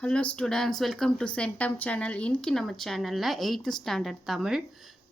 Hello students welcome to centum channel இன்றைக்கி நம்ம சேனலில் எயித்து ஸ்டாண்டர்ட் தமிழ்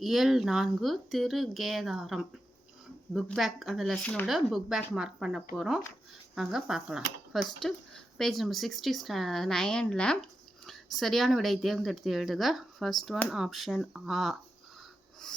இயல் நான்கு திரு கேதாரம். புக் பேக் அந்த லெசனோட புக் பேக் மார்க் பண்ண போகிறோம் நாங்கள் பார்க்கலாம். ஃபஸ்ட்டு பேஜ் நம்பர் சிக்ஸ்டி நைனில் சரியான விடை தேர்ந்தெடுத்து எழுதுக. ஃபர்ஸ்ட் ஒன் ஆப்ஷன் ஆ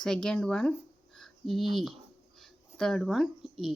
செகண்ட் ஒன் இ தேர்ட் ஒன் இ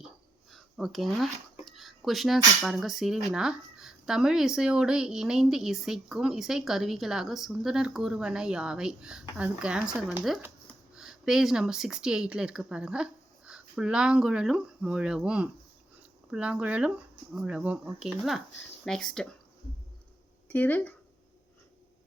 ஓகேங்களா கொஷின் பாருங்கள் சிறுவினா. தமிழ் இசையோடு இணைந்து இசைக்கும் இசை கருவிகளாக சுந்தரர் கூறுவன யாவை? அதுக்கு ஆன்சர் வந்து பேஜ் நம்பர் சிக்ஸ்டி எயிட்டில் இருக்குது பாருங்கள் புல்லாங்குழலும் முழவும். புல்லாங்குழலும் முழவும். ஓகேங்களா நெக்ஸ்ட்டு திரு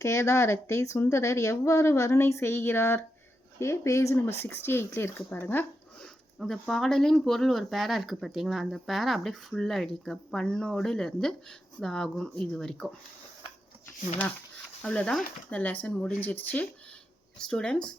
கேதாரத்தை சுந்தரர் எவ்வாறு வர்ணனை செய்கிறார்? ஏ பேஜ் நம்பர் சிக்ஸ்டி எயிட்டில் இருக்குது பாருங்கள் அந்த பாடலின் பொருள் ஒரு பேரா இருக்குது பார்த்தீங்களா அந்த பேரா அப்படியே ஃபுல்லாக அடிக்க பண்ணோடுலேருந்து இதாகும் இது வரைக்கும். ஓகேங்களா அவ்வளோதான் இந்த லெசன் முடிஞ்சிருச்சு. ஸ்டூடெண்ட்ஸ்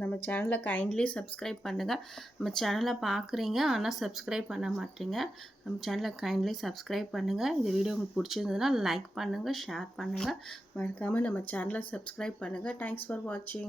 நம்ம சேனலை கைண்ட்லி சப்ஸ்கிரைப் பண்ணுங்கள் நம்ம சேனலை பார்க்குறீங்க ஆனால் சப்ஸ்கிரைப் பண்ண மாட்டீங்க நம்ம சேனலை கைண்ட்லி சப்ஸ்கிரைப் பண்ணுங்கள் இந்த வீடியோ உங்களுக்கு பிடிச்சிருந்ததுன்னா லைக் பண்ணுங்கள் ஷேர் பண்ணுங்கள் மறக்காமல் நம்ம சேனலை சப்ஸ்கிரைப் பண்ணுங்கள் தேங்க்ஸ் ஃபார் வாட்சிங்